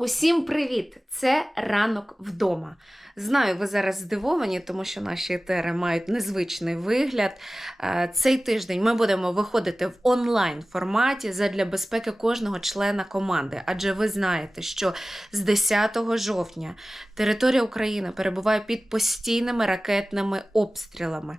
Усім привіт! Це ранок вдома. Знаю, ви зараз здивовані, тому що наші етери мають незвичний вигляд. Е, Цей тиждень ми будемо виходити в онлайн форматі задля безпеки кожного члена команди. Адже ви знаєте, що з 10 жовтня територія України перебуває під постійними ракетними обстрілами.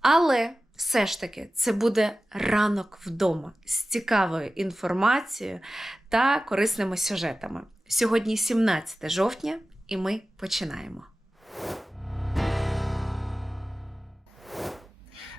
Але все ж таки це буде ранок вдома з цікавою інформацією та корисними сюжетами. Сьогодні 17 жовтня, і ми починаємо.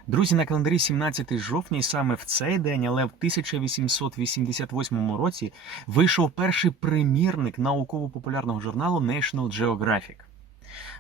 Друзі, на календарі 17 жовтня, і саме в цей день, але в 1888 році вийшов перший примірник науково-популярного журналу National Geographic.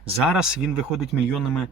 Зараз він виходить мільйонними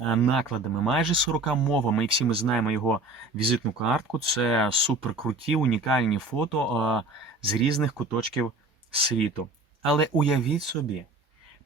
е, накладами, майже 40 мовами, і всі ми знаємо його візитну картку. Це суперкруті, унікальні фото е, з різних куточків світу. Але уявіть собі,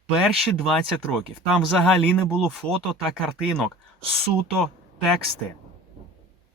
перші 20 років там взагалі не було фото та картинок, суто тексти.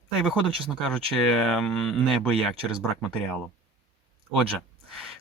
Та й виходив, чесно кажучи, м, неабияк через брак матеріалу. Отже,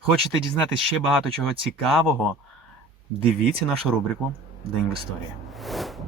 хочете дізнатися ще багато чого цікавого? Дивіться нашу рубрику День в історії. –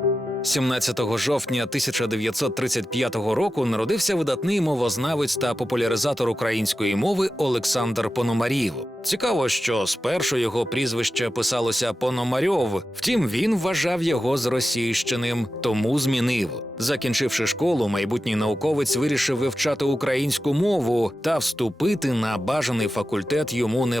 17 жовтня 1935 року народився видатний мовознавець та популяризатор української мови Олександр Пономарів. Цікаво, що спершу його прізвище писалося Пономарьов, втім він вважав його зросійщеним, тому змінив. Закінчивши школу, майбутній науковець вирішив вивчати українську мову та вступити на бажаний факультет йому не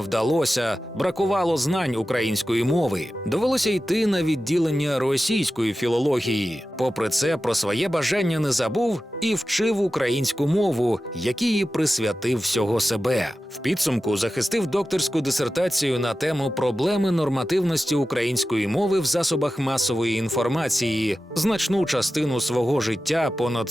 вдалося. Бракувало знань української мови. Довелося йти на відділення російської філології. Попри це, про своє бажання не забув і вчив українську мову, якій присвятив всього себе. В підсумку захистив докторську дисертацію на тему проблеми нормативності української мови в засобах масової інформації. Значну частину свого життя, понад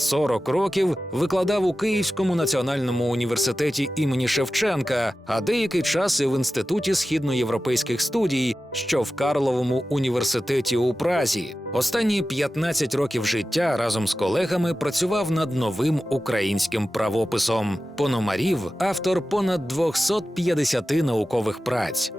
40 років, викладав у Київському національному університеті імені Шевченка, а деякий час і в інституті східноєвропейських студій, що в Карловому університеті у Празі. Останні 15 років життя разом з колегами працював над новим українським правописом. Пономарів автор понад 250 наукових праць.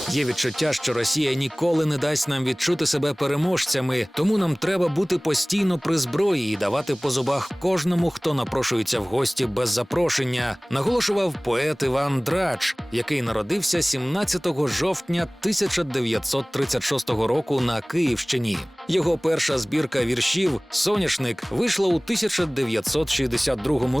Є відчуття, що Росія ніколи не дасть нам відчути себе переможцями, тому нам треба бути постійно при зброї і давати по зубах кожному, хто напрошується в гості без запрошення, наголошував поет Іван Драч, який народився 17 жовтня 1936 року на Київщині. Його перша збірка віршів Соняшник вийшла у 1962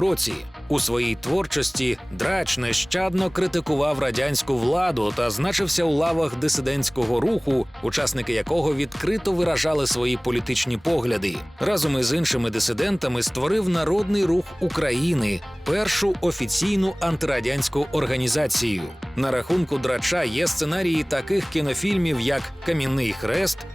році. У своїй творчості Драч нещадно критикував радянську владу та значився у лавах дисидентського руху, учасники якого відкрито виражали свої політичні погляди. Разом із іншими дисидентами створив Народний рух України, першу офіційну антирадянську організацію. На рахунку драча є сценарії таких кінофільмів, як Камінний хрест,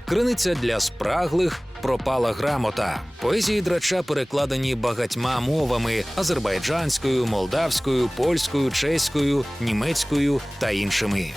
Криниця для спраглих. Пропала грамота. Поезії драча перекладені багатьма мовами: азербайджанською, молдавською, польською, чеською, німецькою та іншими.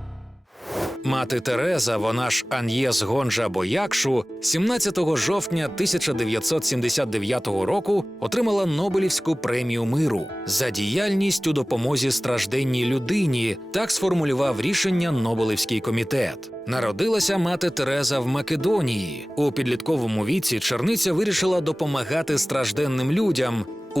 Мати Тереза, вона ж Ан'єс Гонжа Боякшу, 17 жовтня 1979 року отримала Нобелівську премію миру за діяльність у допомозі стражденній людині. Так сформулював рішення Нобелівський комітет. Народилася мати Тереза в Македонії. У підлітковому віці черниця вирішила допомагати стражденним людям. У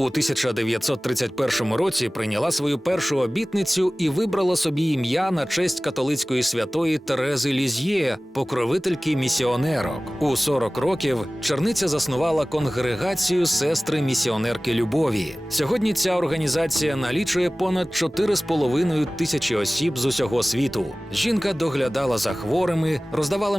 1931 році прийняла свою першу обітницю і вибрала собі ім'я на честь католицької святої Терези Лізьє, покровительки місіонерок. У 40 років черниця заснувала конгрегацію сестри місіонерки любові. Сьогодні ця організація налічує понад 4,5 тисячі осіб з усього світу. Жінка доглядала за хворими, роздавала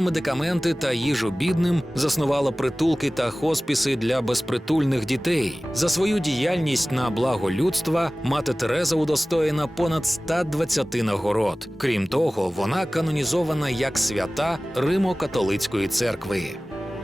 медикаменти та їжу бідним, заснувала притулки та хоспіси для безпритульних дітей. За свою діяльність на благо людства мати Тереза удостоєна понад 120 нагород. Крім того, вона канонізована як свята Римо-католицької церкви.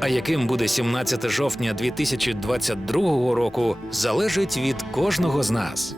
А яким буде 17 жовтня 2022 року, залежить від кожного з нас.